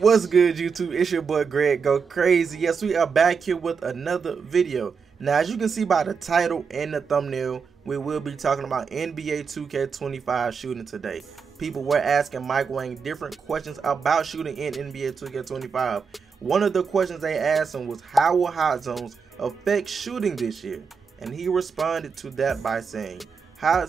What's good, YouTube? It's your boy Greg Go Crazy. Yes, we are back here with another video. Now, as you can see by the title and the thumbnail, we will be talking about NBA 2K25 shooting today. People were asking Mike Wang different questions about shooting in NBA 2K25. One of the questions they asked him was how will hot zones affect shooting this year? And he responded to that by saying, hot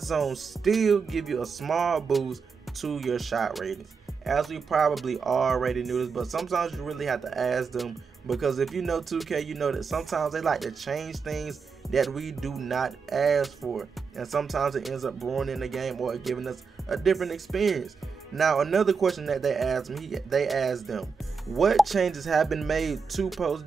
zones still give you a small boost to your shot ratings as we probably already knew this, but sometimes you really have to ask them because if you know 2K, you know that sometimes they like to change things that we do not ask for, and sometimes it ends up ruining the game or giving us a different experience. Now, another question that they asked me, they asked them, what changes have been made to post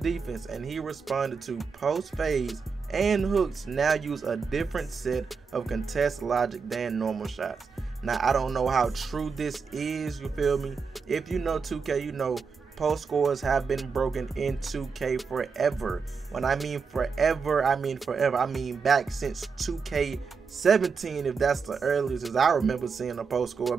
defense? And he responded to post fades and hooks now use a different set of contest logic than normal shots. Now, I don't know how true this is, you feel me? If you know 2K, you know post scores have been broken in 2K forever. When I mean forever, I mean forever. I mean back since 2K17, if that's the earliest, as I remember seeing a post score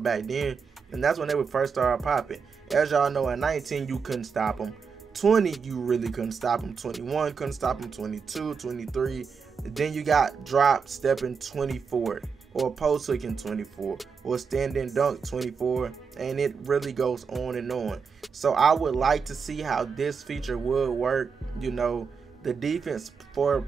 back then. And that's when they would first start popping. As y'all know, at 19, you couldn't stop them. 20, you really couldn't stop them. 21, couldn't stop them. 22, 23. Then you got drop stepping 24 or post hooking 24 or standing dunk 24 and it really goes on and on. So i would like to see how this feature would work. You know the defense for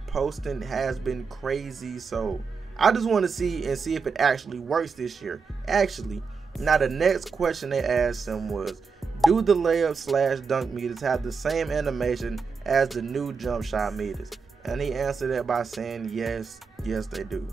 posting has been crazy. So i just want to see and see if it actually works this year. Actually now the next question they asked him was do the layup slash dunk meters have the same animation as the new jump shot meters? And he answered that by saying yes yes they do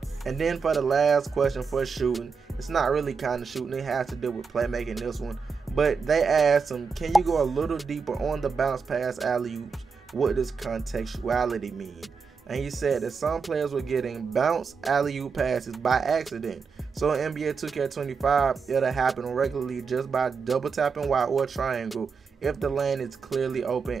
and then for the last question for shooting, it's not really kind of shooting. It has to do with playmaking this one. But they asked him, can you go a little deeper on the bounce pass alley-oops? What does contextuality mean? And he said that some players were getting bounce alley-oop passes by accident. So in NBA 2K25, it'll happen regularly just by double tapping Y or triangle if the lane is clearly open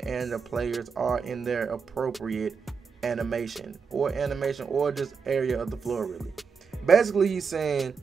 and the players are in their appropriate animation or animation or just area of the floor really. Basically he's saying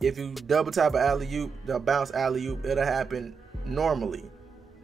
if you double tap an alley oop, the bounce alley oop, it'll happen normally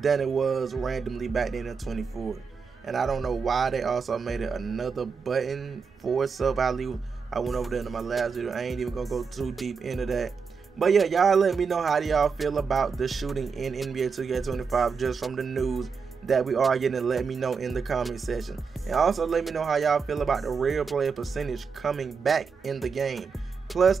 than it was randomly back then in 24. And I don't know why they also made it another button for sub alley oop. I went over there in my last video. I ain't even gonna go too deep into that. But yeah, y'all let me know how do y'all feel about the shooting in NBA 2K25 just from the news that we are getting let me know in the comment section. And also let me know how y'all feel about the real player percentage coming back in the game plus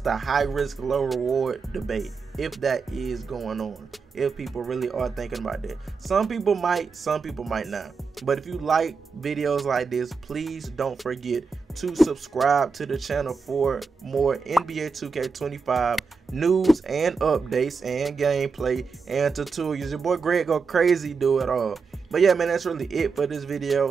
the high risk low reward debate if that is going on if people really are thinking about that. Some people might some people might not. But if you like videos like this please don't forget to subscribe to the channel for more nba 2k25 news and updates and gameplay and tutorials your boy greg go crazy do it all but yeah, man, that's really it for this video.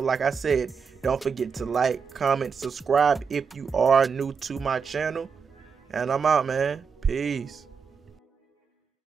Like I said, don't forget to like, comment, subscribe if you are new to my channel. And I'm out, man. Peace.